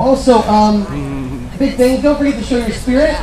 Also, um, big thing, don't forget to show your spirit.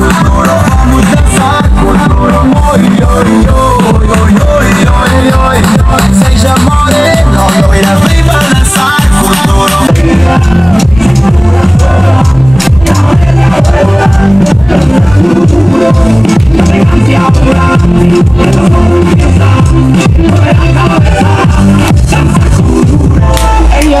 My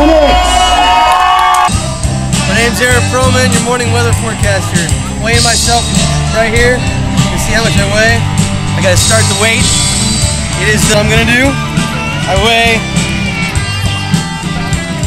name's Aaron Pearlman, your morning weather forecaster. Weighing myself right here. You can see how much I weigh. I gotta start the weight. It is what I'm gonna do. I weigh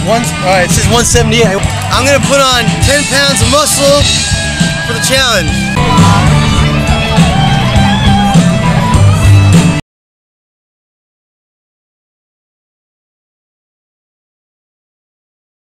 one. All right, it says 178. I'm gonna put on 10 pounds of muscle for the challenge.